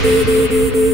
do do do do do